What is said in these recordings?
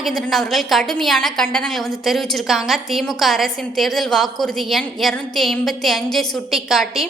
நாகேந்திரன் அவர்கள் கடுமையான கண்டனங்களை வந்து தெரிவிச்சிருக்காங்க. திமுக அரசின் தேர்தல் வாக்குறுதி எண் இரநூத்தி ஐம்பத்தி அஞ்சை சுட்டிக்காட்டி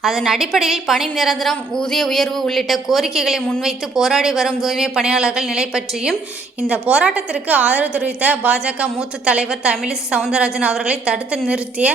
அதன் அடிப்படையில் பணி நிரந்தரம் ஊதிய உயர்வு உள்ளிட்ட கோரிக்கைகளை முன்வைத்து போராடி வரும் தூய்மை பணியாளர்கள் நிலை பற்றியும் இந்த போராட்டத்திற்கு ஆதரவு தெரிவித்த பாஜக மூத்த தலைவர் தமிழிசை சவுந்தரராஜன் அவர்களை தடுத்து நிறுத்திய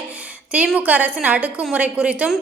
திமுக அரசின் அடுக்குமுறை குறித்தும்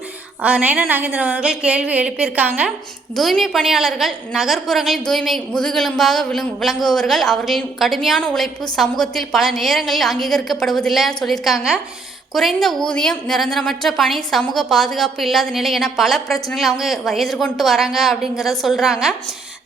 நயன நாகேந்திரன் அவர்கள் கேள்வி எழுப்பியிருக்காங்க. தூய்மை பணியாளர்கள் நகர்ப்புறங்களில் தூய்மை முதுகெலும்பாக விளங் விளங்குபவர்கள் அவர்களின் கடுமையான உழைப்பு சமூகத்தில் பல நேரங்களில் அங்கீகரிக்கப்படுவதில்லை சொல்லியிருக்காங்க. குறைந்த ஊதியம் நிரந்தரமற்ற பணி சமூக பாதுகாப்பு இல்லாத நிலை என பல பிரச்சனைகள் அவங்க எதிர்கொண்டு வராங்க அப்படிங்கிறத சொல்கிறாங்க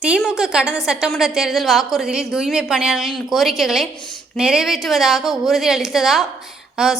திமுக கடந்த சட்டமன்ற தேர்தல் வாக்குறுதியில் தூய்மை பணியாளர்களின் கோரிக்கைகளை நிறைவேற்றுவதாக உறுதியளித்ததா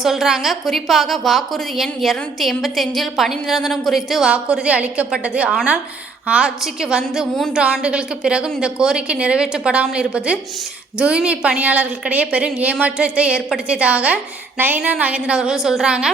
சொல்கிறாங்க குறிப்பாக வாக்குறுதி எண் இரநூத்தி எண்பத்தஞ்சில் பணி நிரந்தரம் குறித்து வாக்குறுதி அளிக்கப்பட்டது. ஆனால் ஆட்சிக்கு வந்து மூன்று ஆண்டுகளுக்கு பிறகும் இந்த கோரிக்கை நிறைவேற்றப்படாமல் இருப்பது தூய்மை பணியாளர்களுக்கிடையே பெரும் ஏமாற்றத்தை ஏற்படுத்தியதாக நயனா நாகேந்திரன் அவர்கள் சொல்கிறாங்க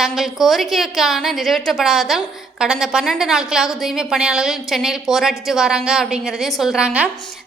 தங்கள் கோரிக்கைக்கான நிறைவேற்றப்படாததால் கடந்த பன்னெண்டு நாட்களாக தூய்மை பணியாளர்கள் சென்னையில் போராடிட்டு வராங்க அப்படிங்கிறதையும் சொல்கிறாங்க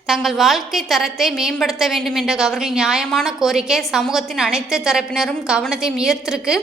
தங்கள் வாழ்க்கை தரத்தை மேம்படுத்த வேண்டும் என்ற அவர்கள் நியாயமான கோரிக்கை சமூகத்தின் அனைத்து தரப்பினரும் கவனத்தையும் ஈர்த்திருக்கு.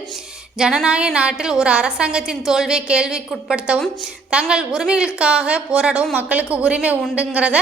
ஜனநாயக நாட்டில் ஒரு அரசாங்கத்தின் தோல்வியை கேள்விக்குட்படுத்தவும் தங்கள் உரிமைகளுக்காக போராடவும் மக்களுக்கு உரிமை உண்டுங்கிறத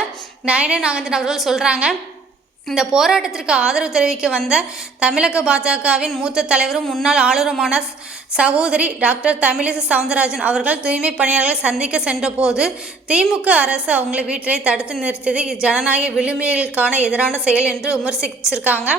நயனே நாகந்தன் அவர்கள் சொல்கிறாங்க இந்த போராட்டத்திற்கு ஆதரவு தெரிவிக்க வந்த தமிழக பாஜகவின் மூத்த தலைவரும் முன்னாள் ஆளுநருமான சகோதரி டாக்டர் தமிழிசை சவுந்தரராஜன் அவர்கள் தூய்மை பணியாளர்களை சந்திக்க சென்றபோது திமுக அரசு அவங்களை வீட்டிலே தடுத்து நிறுத்தியது. இது ஜனநாயக விழுமைகளுக்கான எதிரான செயல் என்று விமர்சிச்சிருக்காங்க.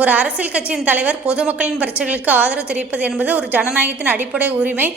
ஒரு அரசியல் கட்சியின் தலைவர் பொதுமக்களின் பிரச்சனைகளுக்கு ஆதரவு தெரிவிப்பது என்பது ஒரு ஜனநாயகத்தின் அடிப்படை உரிமை.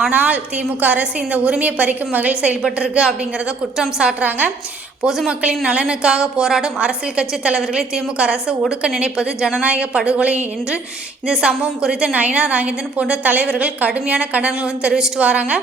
ஆனால் திமுக அரசு இந்த உரிமையை பறிக்கும் வகையில் செயல்பட்டிருக்கு அப்படிங்கிறத குற்றம் சாட்டுறாங்க. பொதுமக்களின் நலனுக்காக போராடும் அரசியல் கட்சி தலைவர்களை திமுக அரசு ஒடுக்க நினைப்பது ஜனநாயக படுகொலை என்று இந்த சம்பவம் குறித்து நயனா நாகேந்திரன் போன்ற தலைவர்கள் கடுமையான கண்டனங்கள் வந்து தெரிவிச்சிட்டு வராங்க.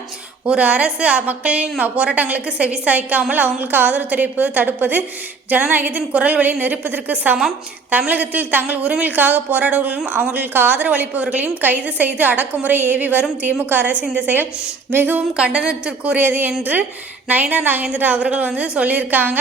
ஒரு அரசு மக்களின் போராட்டங்களுக்கு செவி சாய்க்காமல் அவங்களுக்கு ஆதரவு தெரிவிப்பது தடுப்பது ஜனநாயகத்தின் குரல் வழியை நெருப்பதற்கு சமம். தமிழகத்தில் தங்கள் உரிமைகளுக்காக போராடுவர்களும் அவர்களுக்கு ஆதரவு அளிப்பவர்களையும் கைது செய்து அடக்குமுறை ஏவி வரும் திமுக அரசு இந்த செயல் மிகவும் கண்டனத்திற்குரியது என்று நயனா நாகேந்திரா அவர்கள் வந்து சொல்லியிருக்காங்க.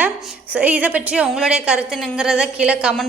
இதை பற்றி உங்களுடைய கருத்துங்கிறத கீழே கமெண்ட்